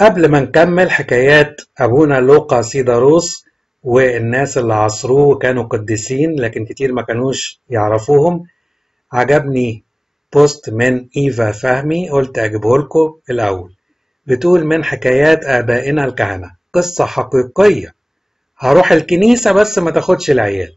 قبل ما نكمل حكايات أبونا لوقا سيداروس والناس اللي عصروه كانوا قديسين لكن كتير ما كانوش يعرفوهم عجبني بوست من إيفا فهمي قلت أجيبه لكم الأول. بتقول من حكايات آبائنا الكهنة. قصة حقيقية. هروح الكنيسة بس ما تاخدش العيال.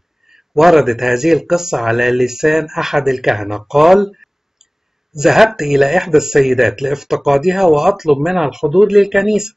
وردت هذه القصة على لسان أحد الكهنة. قال ذهبت إلى إحدى السيدات لافتقادها وأطلب منها الحضور للكنيسة.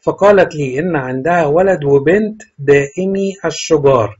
فقالت لي إن عندها ولد وبنت دائمي الشجار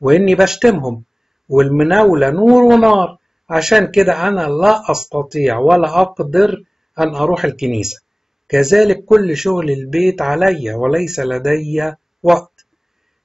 وإني بشتمهم والمناولة نور ونار. عشان كده أنا لا أستطيع ولا أقدر أن أروح الكنيسة. كذلك كل شغل البيت علي وليس لدي وقت.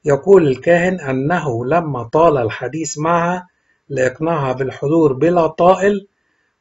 يقول الكاهن أنه لما طال الحديث معها لإقناعها بالحضور بلا طائل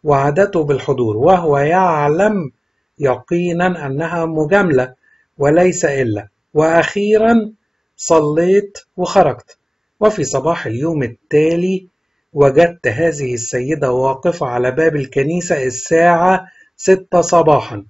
وعدته بالحضور وهو يعلم يقينا أنها مجاملة وليس إلا. وأخيرا صليت وخرجت. وفي صباح اليوم التالي وجدت هذه السيدة واقفة على باب الكنيسة الساعة ستة صباحا.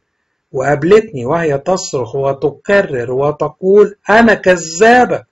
وقابلتني وهي تصرخ وتكرر وتقول أنا كذابة!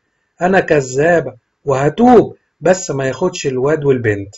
أنا كذابة! وهتوب! بس ما ياخدش الواد والبنت.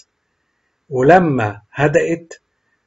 ولما هدأت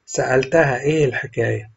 سألتها إيه الحكاية؟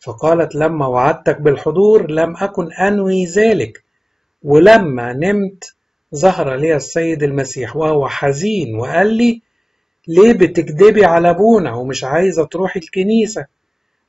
فقالت لما وعدتك بالحضور لم أكن أنوي ذلك ولما نمت ظهر لي السيد المسيح وهو حزين وقال لي ليه بتكدبي على أبونا ومش عايزة تروحي الكنيسة؟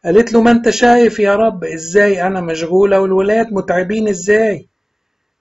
قالت له ما أنت شايف يا رب إزاي أنا مشغولة والولاد متعبين إزاي؟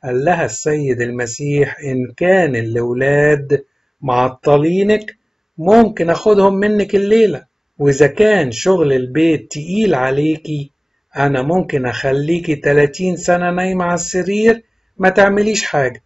قال لها السيد المسيح إن كان الولاد معطلينك ممكن أخدهم منك الليلة. وإذا كان شغل البيت تقيل عليكي أنا ممكن اخليكي 30 سنة نايمة على السرير ما تعمليش حاجة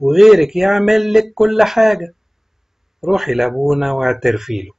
وغيرك يعمل لك كل حاجة. روحي لأبونا واعترفي له.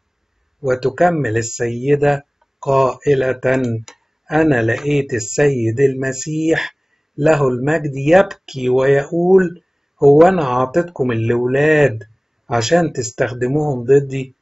وتكمل السيدة قائلة أنا لقيت السيد المسيح له المجد يبكي ويقول هو أنا أعطيتكم الأولاد عشان تستخدموهم ضدي؟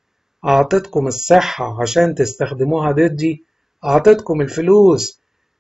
أعطيتكم الصحة عشان تستخدموها ضدي. أعطيتكم الفلوس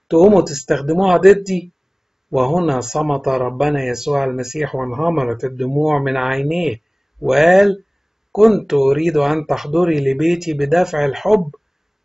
تقوموا تستخدموها ضدي. وهنا صمت ربنا يسوع المسيح وانهمرت الدموع من عينيه وقال كنت أريد أن تحضري لبيتي بدافع الحب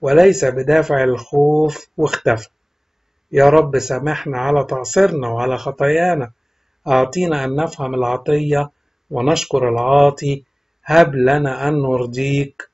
وليس بدافع الخوف. واختفى. يا رب سامحنا على تقصيرنا وعلى خطايانا. أعطينا أن نفهم العطية ونشكر العاطي هب لنا أن نرضيك.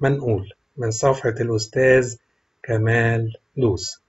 منقول من صفحة الأستاذ كمال لوس.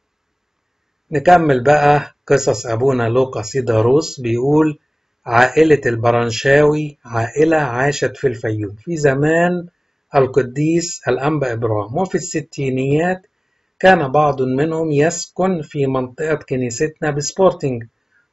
نكمل بقى قصص أبونا لوقا سيداروس. بيقول عائلة البرنشاوي عائلة عاشت في الفيوم في زمان القديس الأنبا إبراهيم. وفي الستينيات كان بعض منهم يسكن في منطقة كنيستنا بسبورتنج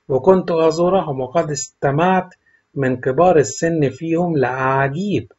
وكنت أزورهم وقد استمعت من كبار السن فيهم لأعاجيب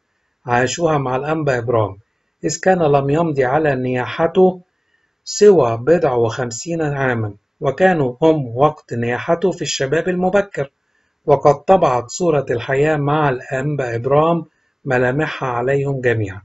عاشوها مع الأنبا إبراهيم. إذ كان لم يمضي على نياحته سوى بضع وخمسين عاما وكانوا هم وقت نياحته في الشباب المبكر. وقد طبعت صورة الحياة مع الأنبا إبرام ملامحها عليهم جميعا.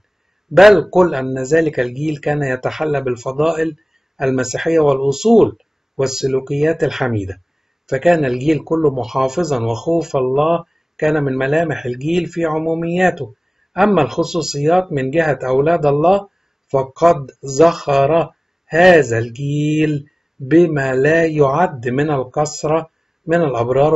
بل قل أن ذلك الجيل كان يتحلى بالفضائل المسيحية والأصول والسلوكيات الحميدة. فكان الجيل كله محافظا وخوف الله كان من ملامح الجيل في عمومياته. أما الخصوصيات من جهة أولاد الله فقد زخر هذا الجيل بما لا يعد من الكثرة من الأبرار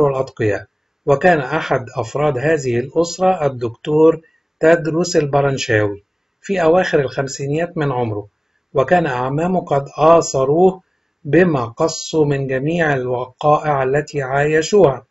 والأتقياء. وكان أحد أفراد هذه الأسرة الدكتور تدرس البرنشاوي في أواخر الخمسينيات من عمره. وكان أعمامه قد آثروه بما قصوا من جميع الوقائع التي عايشوها.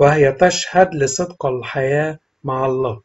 وهي تشهد لصدق الحياة مع الله.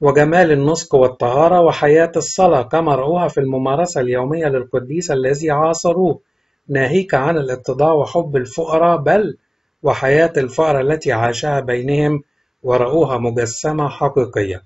وجمال النسك والطهارة وحياة الصلاة كما رأوها في الممارسة اليومية للقديس الذي عاصروه. ناهيك عن الاتضاع وحب الفقراء بل وحياة الفقراء التي عاشها بينهم ورأوها مجسمة حقيقية.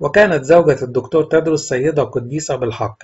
وكانت زوجة الدكتور تدرس سيدة قديسة بالحق.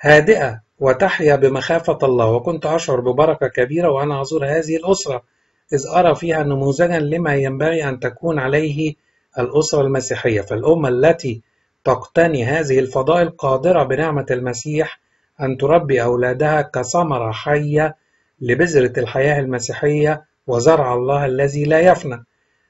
هادئة وتحيا بمخافة الله. وكنت أشعر ببركة كبيرة وأنا أزور هذه الأسرة. إذ أرى فيها نموذجا لما ينبغي أن تكون عليه الأسرة المسيحية فالأمة التي تقتني هذه الفضائل قادرة بنعمة المسيح أن تربي أولادها كثمرة حية لبذرة الحياة المسيحية وزرع الله الذي لا يفنى.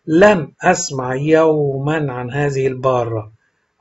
لم أسمع يوما عن هذه البارة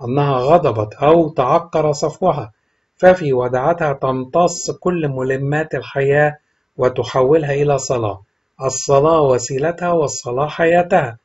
أنها غضبت أو تعكر صفوها ففي ودعتها تمتص كل ملمات الحياة وتحولها إلى صلاة. الصلاة وسيلتها والصلاة حياتها.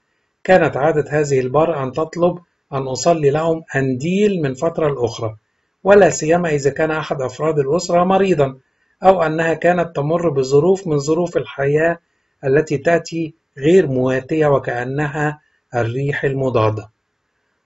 كانت عادة هذه البار أن تطلب أن أصلي لهم أنديل من فترة لأخرى ولا سيما إذا كان أحد أفراد الأسرة مريضا أو أنها كانت تمر بظروف من ظروف الحياة التي تأتي غير مواتية وكأنها الريح المضادة.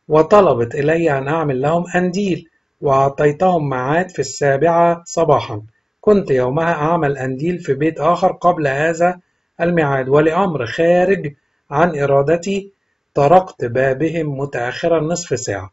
وطلبت إلي أن أعمل لهم أنديل وأعطيتهم ميعاد في السابعة صباحا. كنت يومها أعمل أنديل في بيت آخر قبل هذا الميعاد. ولأمر خارج عن إرادتي طرقت بابهم متأخرا نصف ساعة.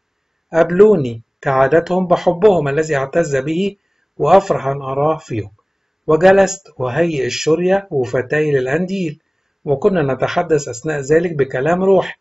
قابلوني كعادتهم بحبهم الذي اعتز به وأفرح أن أراه فيهم. وجلست أهيئ الشرية وفتاي للأنديل. وكنا نتحدث أثناء ذلك بكلام روحي.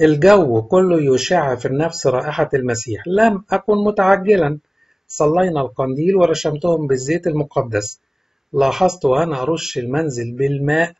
الجو كله يشع في النفس رائحة المسيح. لم أكن متعجلا. صلينا القنديل ورشمتهم بالزيت المقدس. لاحظت وأنا أرش المنزل بالماء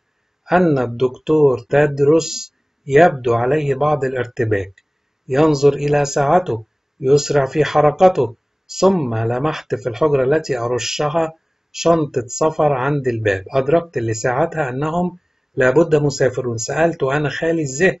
أن الدكتور تدرس يبدو عليه بعض الارتباك. ينظر إلى ساعته يسرع في حركته ثم لمحت في الحجرة التي أرشها شنطة سفر عند الباب. أدركت لساعتها أنهم لابد مسافرون. سألت وأنا خالي الذهن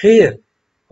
خير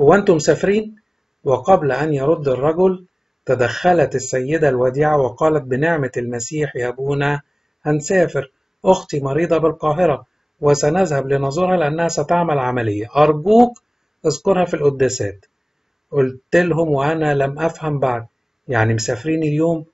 هو أنتم مسافرين؟ وقبل أن يرد الرجل تدخلت السيدة الوديعة وقالت بنعمة المسيح يا أبونا هنسافر أختي مريضة بالقاهرة وسنذهب لنزورها لأنها ستعمل عملية. أرجوك اذكرها في القداسات قلت لهم وأنا لم أفهم بعد. يعني مسافرين اليوم؟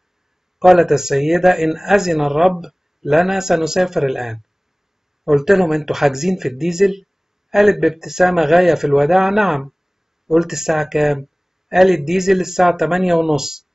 قالت السيدة إن أذن الرب لنا سنسافر الآن. قلت لهم أنتوا حاجزين في الديزل؟ قالت بابتسامة غاية في الوداع. نعم. قلت الساعة كام؟ قالت ديزل الساعة تمانية ونص.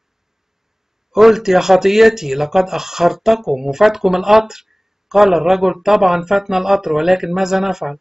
قلت يا خطيتي لقد أخرتكم وفاتكم القطر. قال الرجل طبعا فاتنا القطر ولكن ماذا نفعل؟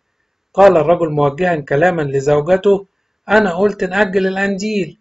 قال الرجل موجها كلاما لزوجته أنا قلت نأجل الأنديل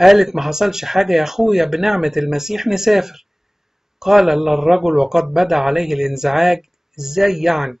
قالت ما حصلش حاجة يا أخويا بنعمة المسيح نسافر. قال الرجل وقد بدا عليه الانزعاج. إزاي يعني؟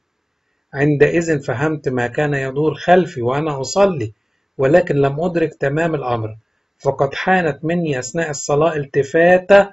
عندئذ فهمت ما كان يدور خلفي وأنا أصلي ولكن لم أدرك تمام الأمر. فقد حانت مني أثناء الصلاة التفاتة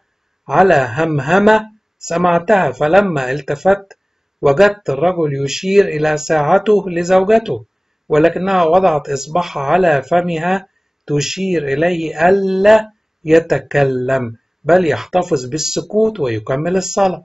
على همهمة سمعتها فلما التفت وجدت الرجل يشير إلى ساعته لزوجته ولكنها وضعت إصبعها على فمها تشير إليه ألا يتكلم بل يحتفظ بالسكوت ويكمل الصلاة.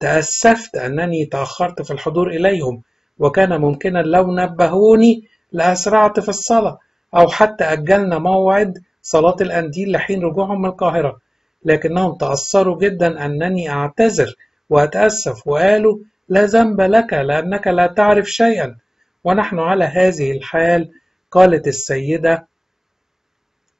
تأسفت أنني تأخرت في الحضور إليهم وكان ممكنا لو نبهوني لأسرعت في الصلاة أو حتى أجلنا موعد صلاة الأنديل لحين رجوعهم من القاهرة لكنهم تأثروا جدا أنني أعتذر وأتأسف وقالوا لا ذنب لك لأنك لا تعرف شيئا. ونحن على هذه الحال قالت السيدة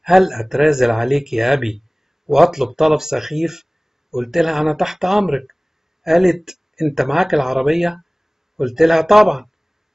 هل أترازل عليك يا أبي وأطلب طلب سخيف؟ قلت لها أنا تحت أمرك. قالت أنت معاك العربية؟ قلت لها طبعا.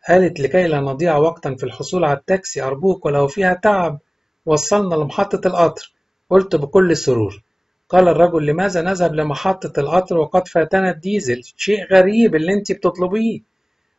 قالت لكي لا نضيع وقتا في الحصول على التاكسي أرجوك ولو فيها تعب. وصلنا لمحطة القطر. قلت بكل سرور. قال الرجل لماذا نذهب لمحطة القطر وقد فاتنا الديزل؟ شيء غريب اللي انت بتطلبيه.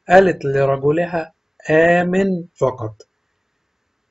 قالت لرجلها آمن فقط.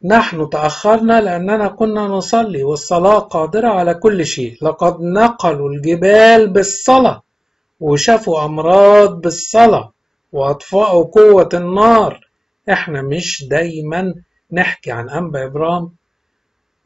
نحن تأخرنا لأننا كنا نصلي والصلاة قادرة على كل شيء. لقد نقلوا الجبال بالصلاة وشافوا أمراض بالصلاة وأطفأوا قوة النار. إحنا مش دايما نحكي عن أنبأ إبرام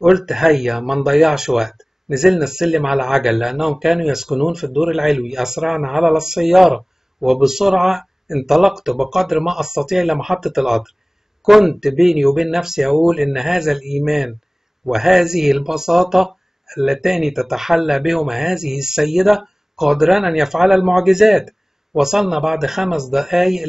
قلت هيا ما نضيعش وقت. نزلنا السلم على عجل لأنهم كانوا يسكنون في الدور العلوي أسرعنا على السيارة وبسرعة انطلقت بقدر ما أستطيع لمحطة القطر. كنت بيني وبين نفسي أقول إن هذا الإيمان وهذه البساطة اللتان تتحلى بهما هذه السيدة قادران أن يفعل المعجزات. وصلنا بعد خمس دقايق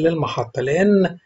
للمحطة لأن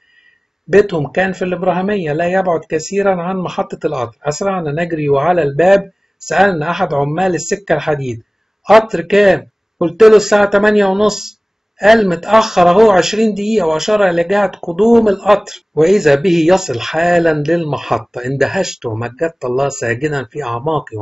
بيتهم كان في الإبراهيمية لا يبعد كثيرا عن محطة القطر أسرعنا نجري وعلى الباب. سألنا أحد عمال السكة الحديد. قطر كام؟ قلت له الساعة 8 ونص. قال متأخر أهو 20 دقيقة وأشار إلى جهة قدوم القطر. وإذا به يصل حالا للمحطة. اندهشت ومجدت الله ساجدا في أعماقي.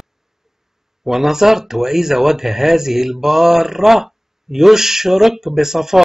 ونظرت وإذا وجه هذه البارة يشرق بصفاء.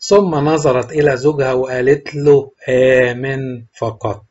ثم نظرت إلى زوجها وقالت له آمن فقط.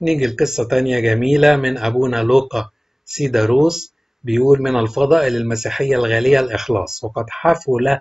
نيجي القصة تانية جميلة من أبونا لوقا سيداروس بيقول من الفضائل المسيحية الغالية الإخلاص وقد حفل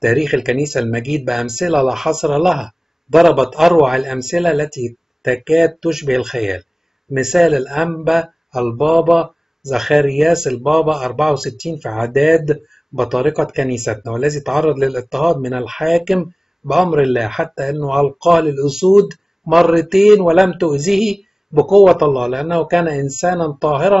تاريخ الكنيسة المجيد بأمثلة لا حصر لها ضربت أروع الأمثلة التي تكاد تشبه الخيال. مثال الأنبا البابا زخارياس البابا 64 في عداد بطارقة كنيستنا والذي تعرض للاضطهاد من الحاكم بأمر الله حتى أنه ألقاه للأسود مرتين ولم تؤذه بقوة الله لأنه كان إنسانا طاهرا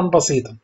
بسيطا.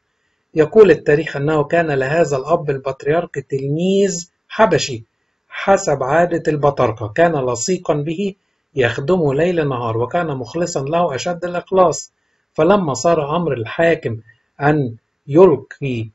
يقول التاريخ أنه كان لهذا الأب البطريرك تلميذ حبشي حسب عادة البطاركة كان لصيقا به يخدمه ليل نهار وكان مخلصا له أشد الإخلاص. فلما صار أمر الحاكم أن يلقي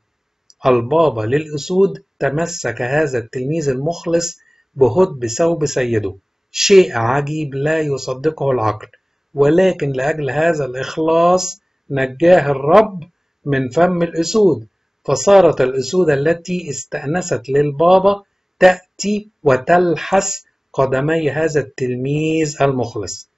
البابا للأسود تمسك هذا التلميذ المخلص بهد بثوب سيده. شيء عجيب لا يصدقه العقل ولكن لأجل هذا الإخلاص نجاه الرب من فم الأسود. فصارت الأسود التي استأنست للبابا تأتي وتلحس قدمي هذا التلميذ المخلص.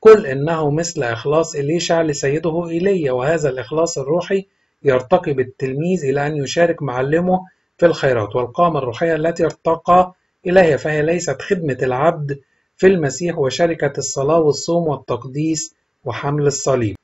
قل إنه مثل إخلاص إليشع لسيده إيليا وهذا الإخلاص الروحي يرتقي بالتلميذ إلى أن يشارك معلمه في الخيرات والقامة الروحية التي ارتقى إليها فهي ليست خدمة العبد في المسيح وشركة الصلاة والصوم والتقديس وحمل الصليب.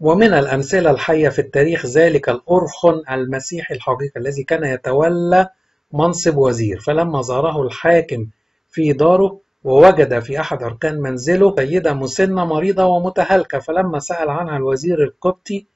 ومن الأمثلة الحية في التاريخ ذلك الأرخن المسيحي الحقيقي الذي كان يتولى منصب وزير فلما زاره الحاكم في داره ووجد في أحد أركان منزله سيدة مسنة مريضة ومتهالكة فلما سأل عنها الوزير القبطي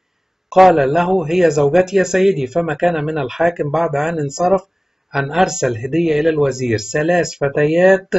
قال له هي زوجتي يا سيدي. فما كان من الحاكم بعد أن انصرف أن أرسل هدية إلى الوزير. ثلاث فتيات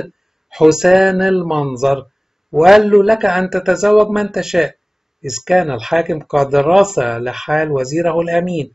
حسان المنظر. وقال له لك أن تتزوج من تشاء. إذ كان الحاكم قد رثى لحال وزيره الأمين.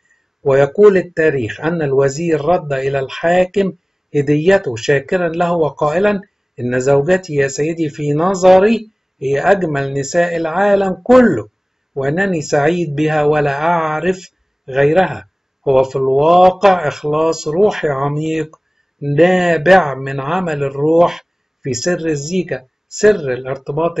ويقول التاريخ أن الوزير رد إلى الحاكم هديته شاكرا له وقائلا إن زوجتي يا سيدي في نظري هي أجمل نساء العالم كله. وأنني سعيد بها ولا أعرف غيرها. هو في الواقع إخلاص روحي عميق نابع من عمل الروح في سر الزيجة سر الارتباط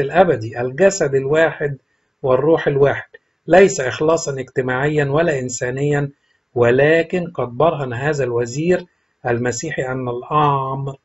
الأبدي الجسد الواحد والروح الواحد. ليس إخلاصا اجتماعيا ولا إنسانيا ولكن قد برهن هذا الوزير المسيحي أن الأمر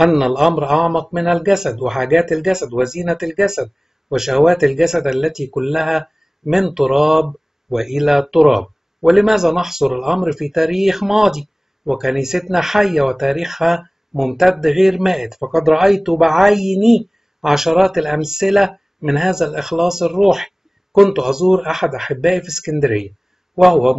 أن الأمر أعمق من الجسد وحاجات الجسد وزينة الجسد وشهوات الجسد التي كلها من تراب وإلى تراب. ولماذا نحصر الأمر في تاريخ ماضي؟ وكنيستنا حية وتاريخها ممتد غير مائت فقد رأيت بعيني عشرات الأمثلة من هذا الإخلاص الروحي. كنت أزور أحد أحبائي في اسكندرية وهو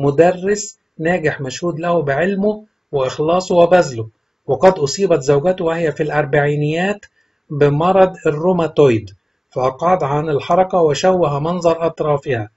مدرس ناجح مشهود له بعلمه وإخلاصه وبذله. وقد أصيبت زوجته وهي في الأربعينيات بمرض الروماتويد فأقعد عن الحركة وشوه منظر أطرافها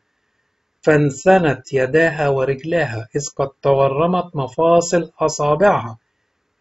فانثنت يداها ورجلاها إذ قد تورمت مفاصل أصابعها.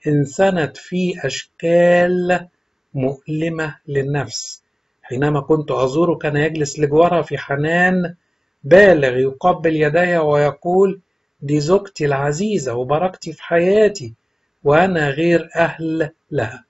انثنت في أشكال مؤلمة للنفس. حينما كنت أزوره كان يجلس لجوارها في حنان بالغ يقبل يديها ويقول دي زوجتي العزيزة وبركتي في حياتي. وأنا غير أهل لها.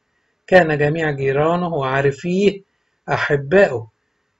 كان جميع جيرانه وعارفيه أحبائه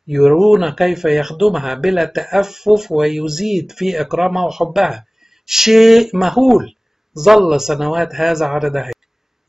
يرون كيف يخدمها بلا تأفف ويزيد في إكرامها وحبها. شيء مهول ظل سنوات هذا عددها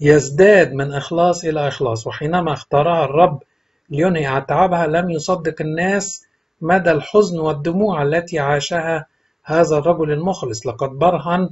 يزداد من إخلاص إلى إخلاص وحينما اختارها الرب لينهي تعبها لم يصدق الناس مدى الحزن والدموع التي عاشها هذا الرجل المخلص. لقد برهن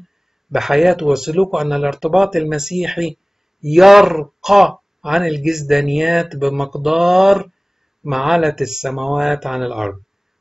بحياته وسلوكه أن الارتباط المسيحي يرقى عن الجزدانيات بمقدار معالة السماوات عن الأرض.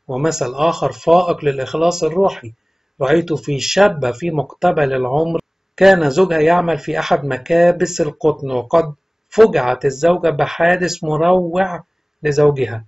ومثل آخر فائق للإخلاص الروحي رأيت في شابة في مقتبل العمر كان زوجها يعمل في أحد مكابس القطن وقد فجعت الزوجة بحادث مروع لزوجها.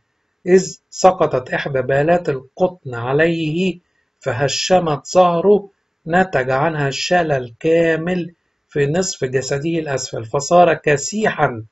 إذ سقطت إحدى بالات القطن عليه فهشمت ظهره نتج عنها شلل كامل في نصف جسده الأسفل فصار كسيحا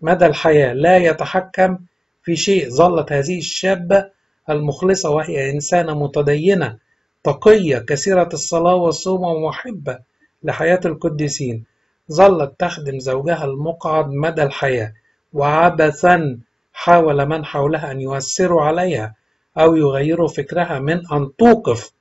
مدى الحياة لا يتحكم في شيء ظلت هذه الشابة المخلصة وهي إنسانة متدينة تقية كثيرة الصلاة والصوم ومحبة لحياة القديسين. ظلت تخدم زوجها المقعد مدى الحياة وعبثا حاول من حولها أن يؤثروا عليها أو يغيروا فكرها من أن توقف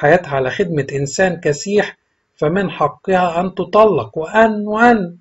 حياتها على خدمة إنسان كسيح فمن حقها أن تطلق وأن وأن.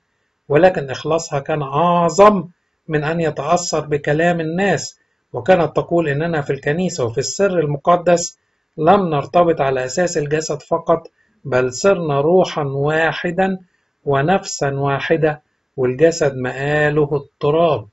ولكن إخلاصها كان أعظم من أن يتأثر بكلام الناس. وكانت تقول إننا في الكنيسة وفي السر المقدس لم نرتبط على أساس الجسد فقط بل صرنا روحا واحدا ونفسا واحدة والجسد مآله التراب.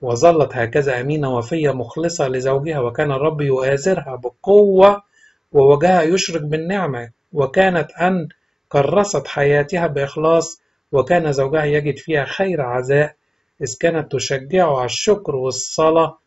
وظلت هكذا أمينة وفية مخلصة لزوجها وكان الرب يؤازرها بقوة ووجهها يشرق بالنعمة وكانت أن كرست حياتها بإخلاص وكان زوجها يجد فيها خير عزاء إذ كانت تشجعه على الشكر والصلاة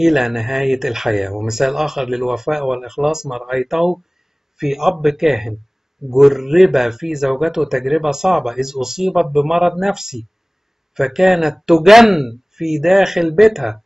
إلى نهاية الحياة. ومثال آخر للوفاء والإخلاص ما رأيته في أب كاهن جرب في زوجته تجربة صعبة إذ أصيبت بمرض نفسي فكانت تجن في داخل بيتها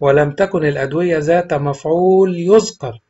ولم تكن الأدوية ذات مفعول يذكر.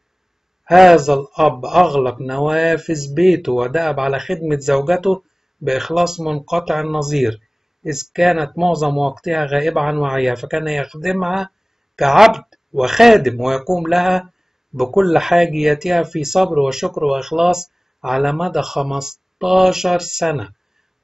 هذا الأب أغلق نوافذ بيته ودأب على خدمة زوجته بإخلاص منقطع النظير إذ كانت معظم وقتها غائبة عن وعيها فكان يخدمها كعبد وخادم ويقوم لها بكل حاجياتها في صبر وشكر وإخلاص على مدى 15 سنة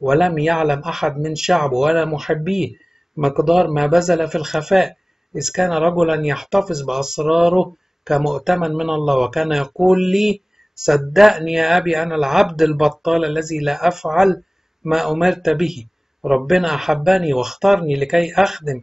ولم يعلم أحد من شعبه ولا محبيه مقدار ما بذل في الخفاء إذ كان رجلا يحتفظ بأسراره كمؤتمن من الله وكان يقول لي صدقني يا أبي أنا العبد البطال الذي لا أفعل ما أمرت به. ربنا أحبني واختارني لكي أخدم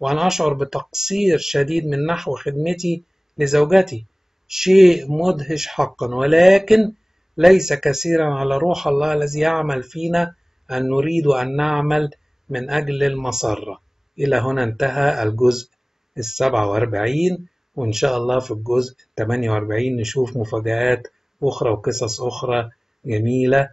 وأنا أشعر بتقصير شديد من نحو خدمتي لزوجتي. شيء مدهش حقا ولكن ليس كثيرا على روح الله الذي يعمل فينا أن نريد أن نعمل من أجل المسرة. إلى هنا انتهى الجزء السبعة وأربعين. وإن شاء الله في الجزء الثمانية وأربعين نشوف مفاجآت أخرى وقصص أخرى جميلة.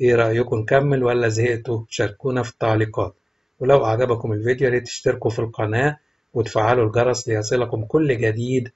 إيه رأيكم؟ نكمل ولا زهقتوا؟ شاركونا في التعليقات. ولو أعجبكم الفيديو ياريت تشتركوا في القناة وتفعلوا الجرس ليصلكم كل جديد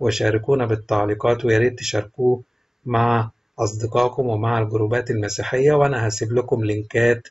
وشاركونا بالتعليقات وياريت تشاركوه مع أصدقائكم ومع الجروبات المسيحية وأنا هسيب لكم لينكات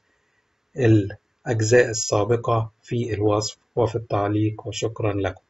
الأجزاء السابقة في الوصف وفي التعليق. وشكرا لكم.